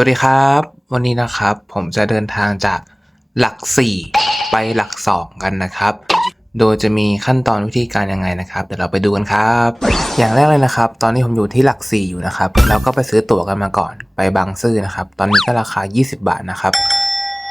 วัสดีครับ วันนี้นะครับผมจะเดินทางจากหลัก 4 ไปหลัก 2 กันนะครับ โดยจะมีขั้นตอนวิธีการยังไงนะครับ เดี๋ยวเราไปดูกันครับ อย่างแรกเลยนะครับ ตอนนี้ผมอยู่ที่หลัก 4 อยู่นะครับเราก็ไปซื้อตั๋วกันมาก่อนไปบางซื่อนะครับ ตอนนี้ก็ราคา 20 บาทนะครับ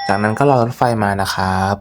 จากนั้นก็รอรถไฟมานะครับ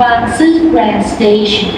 Bansu Grand Station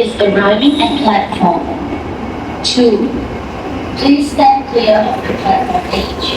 is arriving at platform 2. Please stand clear of the platform H.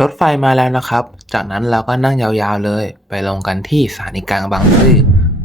รถไฟมาแล้วนะครับ จากนั้นเราก็นั่งยาวๆเลย ไปลงกันที่สถานีกลางบางซื่อ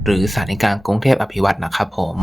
หรือสถานีกลางกรุงเทพอภิวัตน์นะครับผม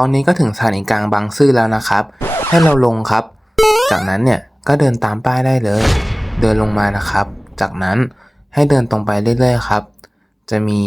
ตอนนี้ก็ถึงสถานีกลางบางซื่อแล้วนะครับ ให้เราลงครับ จากนั้นเนี่ยก็เดินตามป้ายได้เลย เดินลงมานะครับ จากนั้นให้เดินตรงไปเรื่อยๆครับ จะมี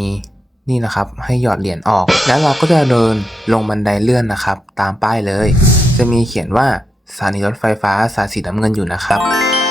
นี่นะครับให้หยอดเหรียญออก แล้วเราก็จะเดินลงบันไดเลื่อนนะครับ ตามป้ายเลย จะมีเขียนว่าสถานีรถไฟฟ้าสายสีน้ำเงินอยู่นะครับ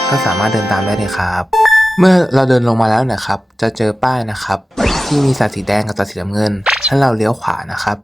ก็สามารถเดินตามได้เลยครับ เมื่อเราเดินลงมาแล้วนะครับ จะเจอป้ายนะครับ ที่มีสายสีแดงกับสายสีน้ำเงินให้เราเลี้ยวขวานะครับ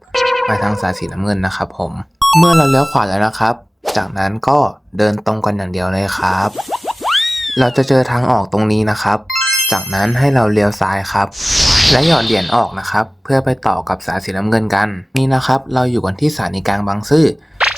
ไปทางสายสีน้ำเงินนะครับผม เมื่อเราเลี้ยวขวาแล้วนะครับ จากนั้นก็เดินตรงกันอย่างเดียวเลยครับ เราจะเจอทางออกตรงนี้นะครับ จากนั้นให้เราเลี้ยวซ้ายครับ และหยอดเหรียญออกนะครับ เพื่อไปต่อกับสายสีน้ำเงินกัน นี่นะครับ เราอยู่กันที่สถานีกลางบางซื่อ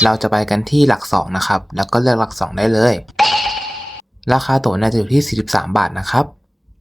เราจะไปกันที่หลักสองนะครับ แล้วก็เลือกหลักสองได้เลย ราคาตั๋วน่าจะอยู่ที่ 43 บาทนะครับ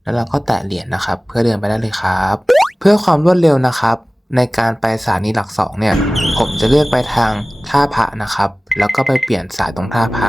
แล้วเราก็แตะเหรียญนะครับ เพื่อเดินไปได้เลยครับ เพื่อความรวดเร็วนะครับ ในการไปสถานีหลักสองเนี่ย ผมจะเลือกไปทางท่าพระนะครับ แล้วก็ไปเปลี่ยนสายตรงท่าพระ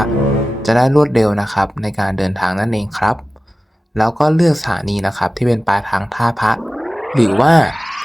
จะได้รวดเร็วนะครับ ในการเดินทางนั่นเองครับ แล้วก็เลือกสถานีนะครับที่เป็นปลายทางท่าพระ หรือว่า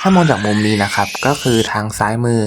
ถ้ามองจากมุมนี้นะครับ ก็คือทางซ้ายมือ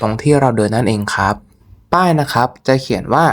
ตรงที่เราเดินนั่นเองครับ ป้ายนะครับจะเขียนว่า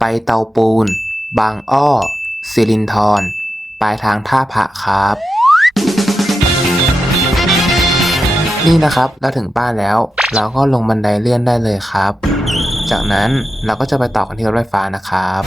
ไปเตาปูน บางอ้อ สิรินทรปลายทางท่าพระครับ นี่นะครับเราถึงป้ายแล้ว เราก็ลงบันไดเลื่อนได้เลยครับ จากนั้นเราก็จะไปต่อกันที่รถไฟฟ้านะครับ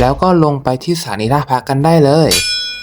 แล้วก็ลงไปที่สถานีท่าพระกันได้เลย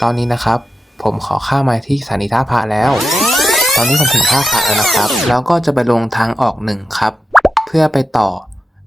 ตอนนี้นะครับ ผมขอข้ามมาที่สถานีท่าพระแล้ว ตอนนี้ผมถึงท่าพระแล้วนะครับ แล้วก็จะไปลงทางออกหนึ่งครับ เพื่อไปต่อ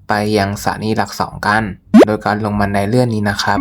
ไปยังสถานีหลักสองกัน โดยการลงบันไดเลื่อนนี้นะครับ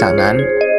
จากนั้น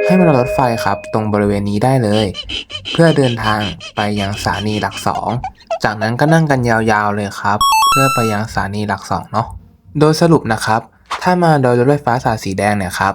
ให้มารอรถไฟครับตรงบริเวณนี้ได้เลย เพื่อเดินทางไปยังสถานีหลักสองจากนั้นก็นั่งกันยาวๆเลยครับ เพื่อไปยังสถานีหลักสองเนาะโดยสรุปนะครับ ถ้ามาโดยรถไฟฟ้าสายสีแดงเนี่ยครับ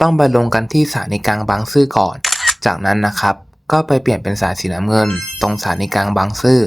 ต้องไปลงกันที่สถานีกลางบางซื่อก่อน จากนั้นนะครับก็ไปเปลี่ยนเป็นสายสีน้ำเงิน ตรงสถานีกลางบางซื่อ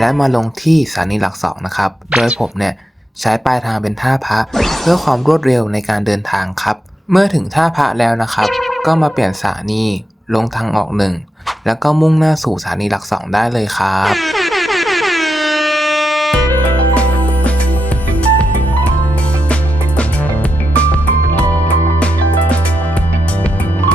และมาลงที่สถานีหลักสองนะครับ โดยผมเนี่ยใช้ปลายทางเป็นท่าพระ เพื่อความรวดเร็วในการเดินทางครับ เมื่อถึงท่าพระแล้วนะครับ ก็มาเปลี่ยนสถานีลงทางออกหนึ่งแล้วก็มุ่งหน้าสู่สถานีหลักสองได้เลยครับ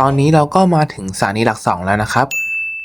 ตอนนี้เราก็มาถึงสถานีหลักสองแล้วนะครับ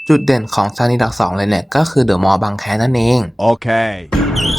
จุดเด่นของสถานีหลักสองเลยเนี่ยก็คือเดอะมอลล์บางแคนั่นเอง Okay.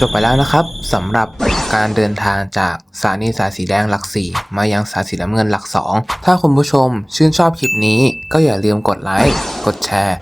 จบไปแล้วนะครับสำหรับการเดินทางจากสถานีสายสีแดงหลัก 4 มายังสายสีน้ำเงินหลัก 2 ถ้าคุณผู้ชมชื่นชอบคลิปนี้ ก็อย่าลืมกดไลค์ กดแชร์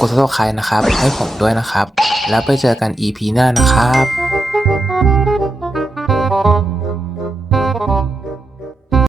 กด subscribe นะครับ ให้ผมด้วยนะครับ แล้วไปเจอกัน EP หน้านะครับ